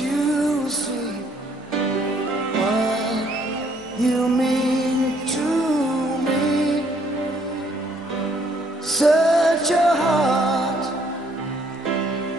you see what you mean to me? Search your heart,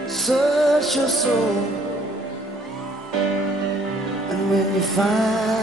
search your soul, and when you find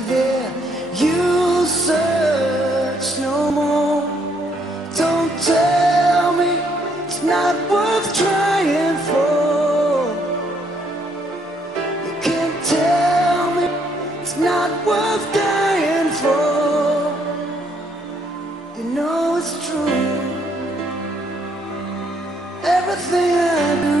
Everything I do,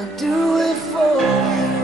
I do it for you.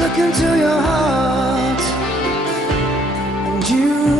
Look into your heart, and you.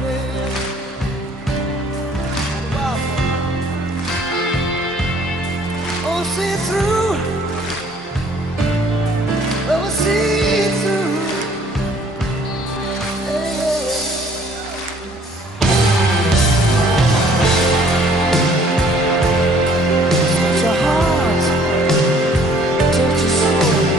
through.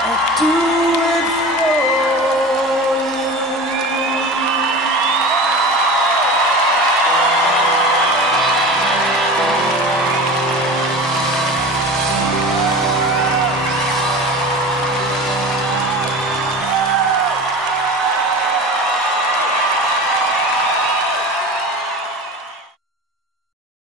I do.